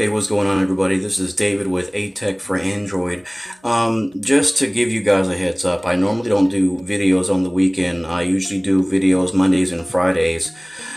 Hey, what's going on, everybody? This is David with A-Tech for Android. Um, just to give you guys a heads up, I normally don't do videos on the weekend. I usually do videos Mondays and Fridays.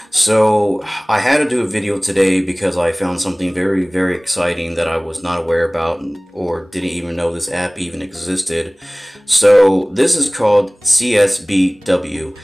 So I had to do a video today because I found something very, very exciting that I was not aware about or didn't even know this app even existed. So this is called CSBW.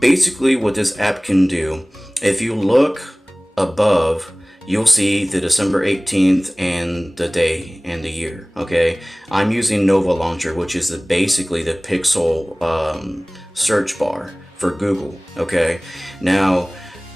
Basically what this app can do, if you look above you'll see the December 18th and the day and the year. Okay, I'm using Nova Launcher, which is the, basically the Pixel um, search bar for Google. Okay, now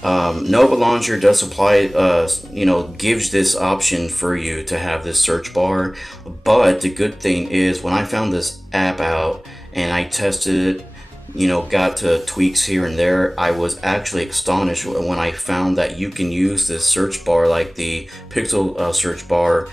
um, Nova Launcher does supply, uh, you know, gives this option for you to have this search bar. But the good thing is, when I found this app out and I tested it you know, got to tweaks here and there, I was actually astonished when I found that you can use this search bar like the Pixel uh, search bar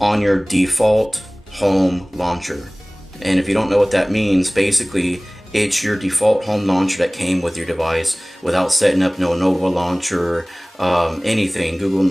on your default home launcher. And if you don't know what that means, basically it's your default home launcher that came with your device without setting up no Nova launcher, um, anything, Google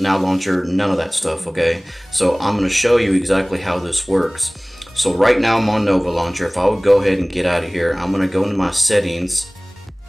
Now launcher, none of that stuff, okay? So I'm going to show you exactly how this works. So right now I'm on Nova Launcher. If I would go ahead and get out of here, I'm going to go into my settings,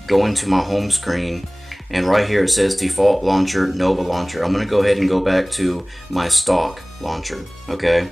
go into my home screen, and right here it says default launcher, Nova Launcher. I'm going to go ahead and go back to my stock launcher, okay?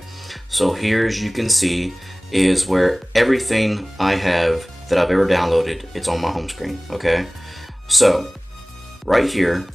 So here as you can see is where everything I have that I've ever downloaded, it's on my home screen, okay? So right here,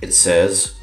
it says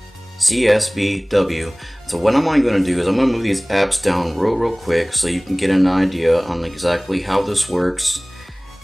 CSBW. So what I'm going to do is I'm going to move these apps down real, real quick so you can get an idea on exactly how this works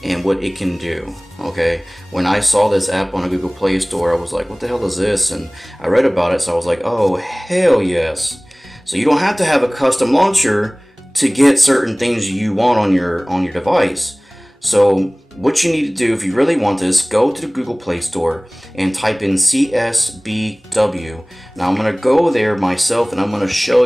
and what it can do. Okay, when I saw this app on a Google Play Store, I was like, what the hell is this? And I read about it, so I was like, oh, hell yes. So you don't have to have a custom launcher to get certain things you want on your on your device. So what you need to do if you really want this, go to the Google Play Store and type in CSBW. Now I'm going to go there myself and I'm going to show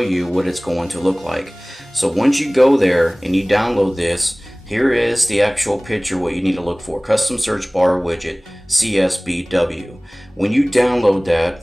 you what it's going to look like. So once you go there and you download this, here is the actual picture what you need to look for. Custom search bar widget CSBW. When you download that,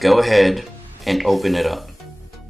go ahead and open it up.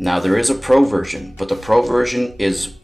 Now there is a pro version, but the pro version is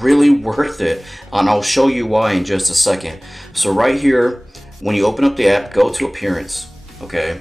really worth it and I'll show you why in just a second. So right here, when you open up the app, go to appearance, okay?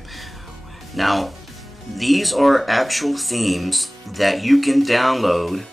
Now, these are actual themes that you can download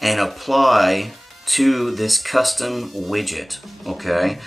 and apply to this custom widget, okay?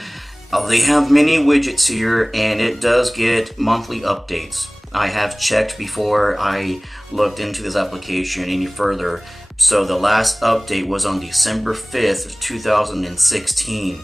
Uh, they have many widgets here and it does get monthly updates. I have checked before I looked into this application any further so the last update was on December 5th, 2016.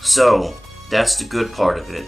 So that's the good part of it.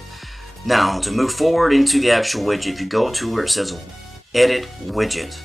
Now to move forward into the actual widget, if you go to where it says edit widget,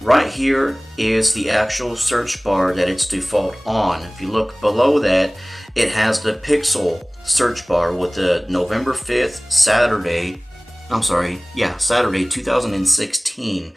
right here is the actual search bar that it's default on. If you look below that, it has the pixel search bar with the November 5th, Saturday, I'm sorry, yeah, Saturday 2016.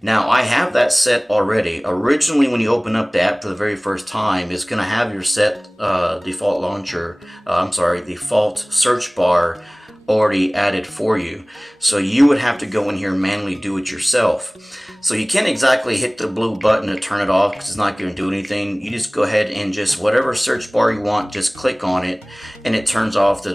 Now I have that set already. Originally when you open up the app for the very first time, it's going to have your set uh, default launcher, uh, I'm sorry, default search bar already added for you. So you would have to go in here and manually do it yourself. So you can't exactly hit the blue button to turn it off because it's not going to do anything. You just go ahead and just whatever search bar you want, just click on it and it turns off the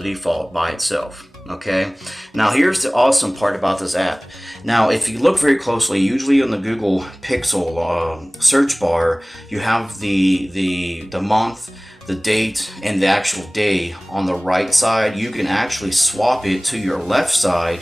default by itself okay now here's the awesome part about this app now if you look very closely usually on the Google Pixel uh, search bar you have the the the month the date and the actual day on the right side. You can actually swap it to your left side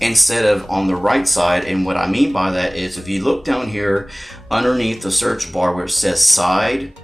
instead of on the right side. And what I mean by that is if you look down here underneath the search bar where it says side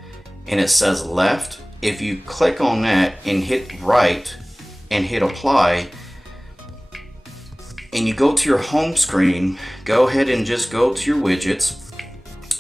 and it says left if you click on that and hit right and hit apply and you go to your home screen go ahead and just go to your widgets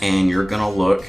and you're gonna look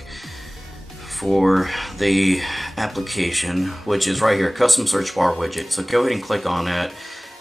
for the application which is right here custom search bar widget. So go ahead and click on that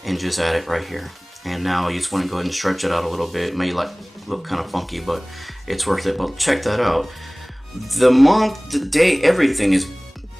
and just add it right here. And now you just want to go ahead and stretch it out a little bit. It may like look kind of funky but it's worth it. But check that out. The month the day everything is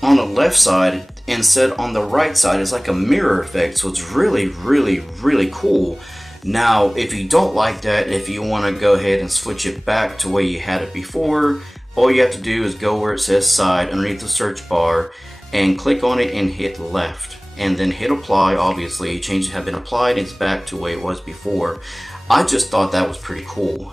on the left side instead on the right side. Is like a mirror effect. So it's really really really cool Now, if you don't like that, if you want to go ahead and switch it back to where you had it before, all you have to do is go where it says side underneath the search bar and click on it and hit left. And then hit apply obviously. Changes have been applied it's back to where it was before. I just thought that was pretty cool.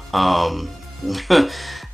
Um,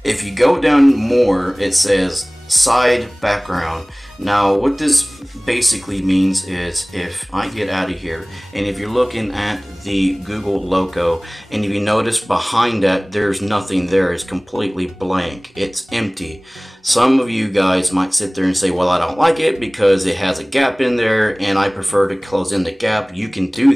if you go down more it says side background. Now what this basically means is if I get out of here and if you're looking at the Google logo and if you notice behind that there's nothing there. It's completely blank. It's empty. Some of you guys might sit there and say well I don't like it because it has a gap in there and I prefer to close in the gap. You can do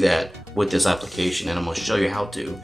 that with this application and I'm going to show you how to.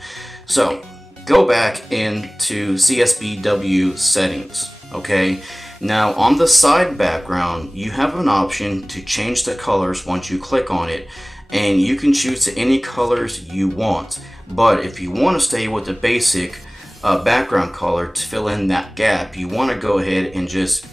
So go back into CSBW settings okay now on the side background, you have an option to change the colors once you click on it and you can choose to any colors you want. But if you want to stay with the basic uh, background color to fill in that gap, you want to go ahead and just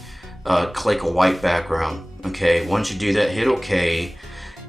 uh, click a white background. Okay, once you do that, hit OK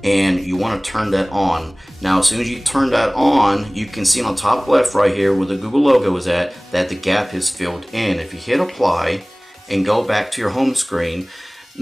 and you want to turn that on. Now, as soon as you turn that on, you can see on top left right here where the Google logo is at that the gap is filled in. If you hit apply, and go back to your home screen,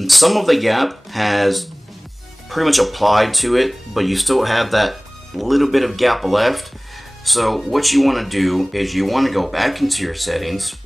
some of the gap has pretty much applied to it, but you still have that little bit of gap left. So what you want to do is you want to go back into your settings,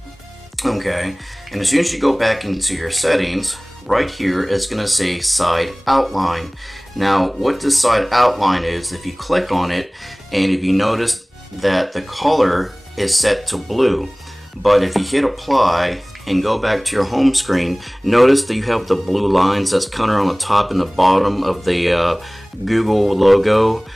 okay, and as soon as you go back into your settings, right here it's going to say side outline. Now what this side outline is, if you click on it, and if you notice that the color is set to blue, but if you hit apply and go back to your home screen, notice that you have the blue lines that's kind of on the top and the bottom of the uh, Google logo.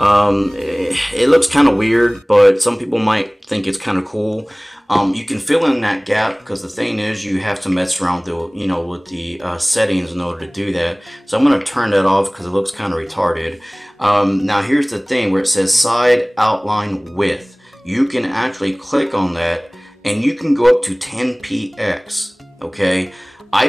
Um, it, looks kind of weird, but some people might think it's kind of cool. Um, you can fill in that gap because the thing is you have to mess around the you know with the uh, settings in order to do that. So I'm going to turn that off because it looks kind of retarded. Um, now here's the thing where it says side outline width. You can actually click on that and you can go up to 10px okay? I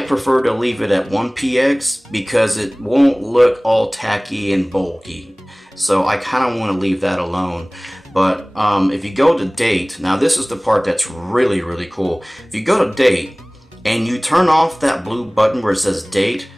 prefer to leave it at 1px because it won't look all tacky and bulky. So I kind of want to leave that alone. But um, if you go to date now this is the part that's really really cool. If you go to date and you turn off that blue button where it says date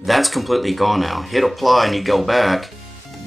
that's completely gone now. Hit apply and you go back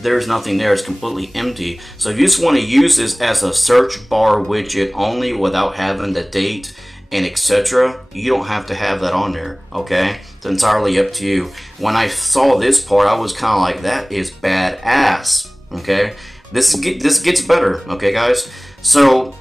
there's nothing there. It's completely empty. So if you just want to use this as a search bar widget only without having the date and etc., you don't have to have that on there, okay? It's entirely up to you. When I saw this part, I was kind of like, that is badass, okay? This, this gets better, okay, guys? So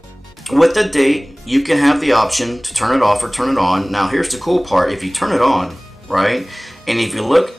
with the date, you can have the option to turn it off or turn it on. Now, here's the cool part. If you turn it on, right, and if you look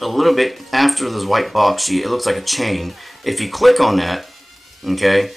a little bit after this white box sheet, it looks like a chain. If you click on that, okay,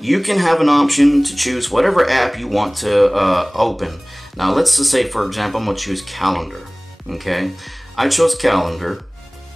you can have an option to choose whatever app you want to uh, open. Now let's just say, for example, I'm to choose Calendar, okay? I chose Calendar.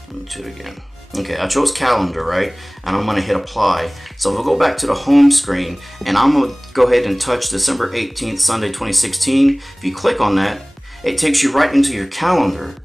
Let me do it again. Okay, I chose Calendar, right? And I'm to hit Apply. So we'll go back to the home screen, and I'm to go ahead and touch December 18th, Sunday 2016. If you click on that, it takes you right into your calendar.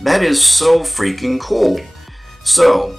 That is so freaking cool. So,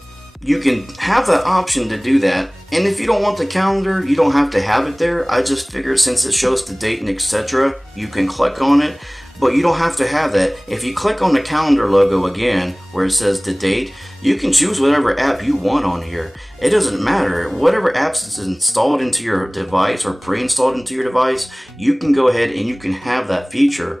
you can have that option to do that. And if you don't want the calendar, you don't have to have it there. I just figured since it shows the date and etc., you can click on it. But you don't have to have that. If you click on the calendar logo again, where it says the date, you can choose whatever app you want on here. It doesn't matter. Whatever apps is installed into your device or pre-installed into your device, you can go ahead and you can have that feature,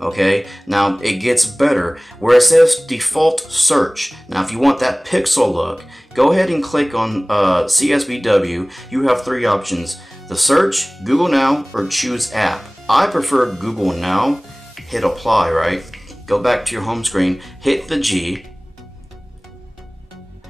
okay? Now, it gets better. Where it says default search, now if you want that pixel look, go ahead and click on uh, CSBW. You have three options. The search, Google Now, or choose app. I prefer Google Now. Hit apply, right? Go back to your home screen, hit the G,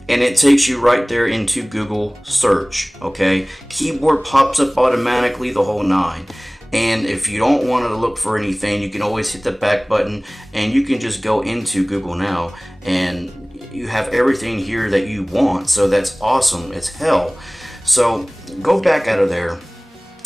and it takes you right there into Google search okay? Keyboard pops up automatically the whole nine. And if you don't want to look for anything you can always hit the back button and you can just go into Google now and you have everything here that you want. So that's awesome it's hell. So go back out of there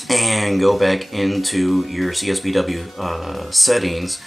and go back into your CSBW uh, settings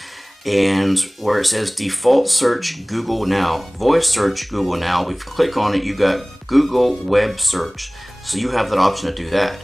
and where it says default search Google Now, voice search Google Now, if you click on it, you got Google web search. So you have that option to do that.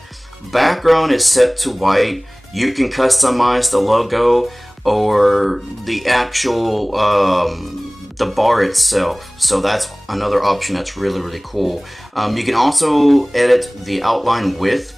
Background is set to white. You can customize the logo or the actual um, the bar itself. So that's another option that's really, really cool. Um, you can also edit the outline width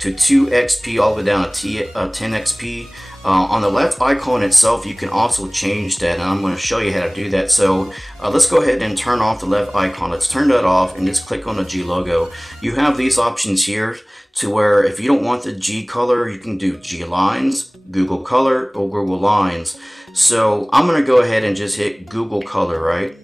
to 2xp all the way down to uh, 10xp. Uh, on the left icon itself, you can also change that, and I'm going to show you how to do that. So uh, let's go ahead and turn off the left icon. Let's turn that off and just click on the G logo. You have these options here to where if you don't want the G color, you can do G lines, Google color, or Google lines. So I'm going to go ahead and just hit Google color, right?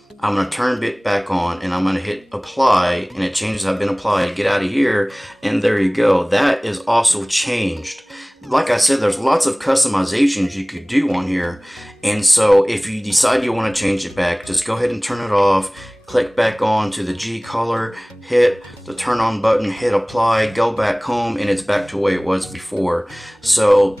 I'm going to turn it back on and I'm going to hit apply and it changes I've been applied. Get out of here and there you go. That is also changed. Like I said, there's lots of customizations you could do on here. And so if you decide you want to change it back, just go ahead and turn it off click back on to the G color, hit the turn on button, hit apply, go back home, and it's back to the way it was before. So,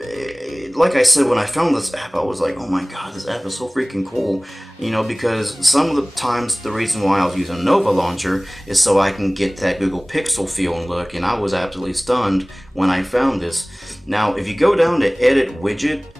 eh, like I said, when I found this app, I was like, oh my god, this app is so freaking cool. You know, because some of the times the reason why I was using Nova Launcher is so I can get that Google Pixel feel and look, and I was absolutely stunned when I found this. Now, if you go down to Edit Widget,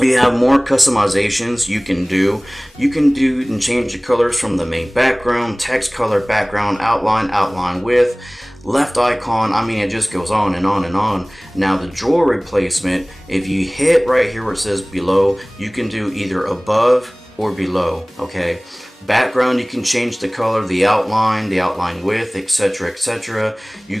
you have more customizations you can do. You can do and change the colors from the main background, text color, background, outline, outline width, left icon. I mean, it just goes on and on and on. Now the drawer replacement, if you hit right here where it says below, you can do either above or below, okay? Background, you can change the color, the outline, the outline width, etc., etc. You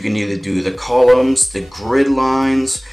can either do the columns, the grid lines,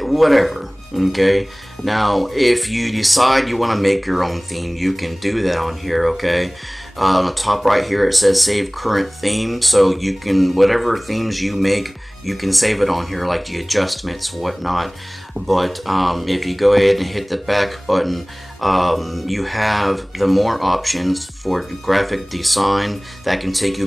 whatever, okay? Now, if you decide you want to make your own theme, you can do that on here, okay? Uh, on the top right here, it says save current theme. So you can, whatever themes you make, you can save it on here, like the adjustments, whatnot. But um, if you go ahead and hit the back button, um, you have the more options for graphic design that can take you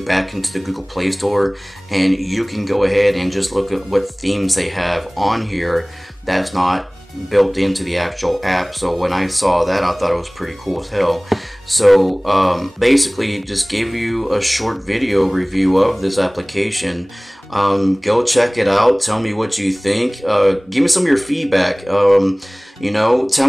back into the Google Play Store and you can go ahead and just look at what themes they have on here that's not built into the actual app. So when I saw that, I thought it was pretty cool as hell. So um, basically, just gave you a short video review of this application. Um, go check it out. Tell me what you think. Uh, give me some of your feedback. Um, you know, tell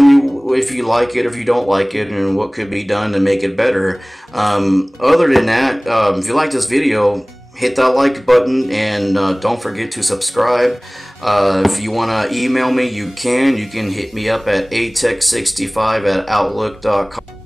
me if you like it or if you don't like it and what could be done to make it better. Um, other than that, um, if you like this video, hit that like button and uh, don't forget to subscribe. Uh, if you want to email me, you can. You can hit me up at atech65 at outlook.com.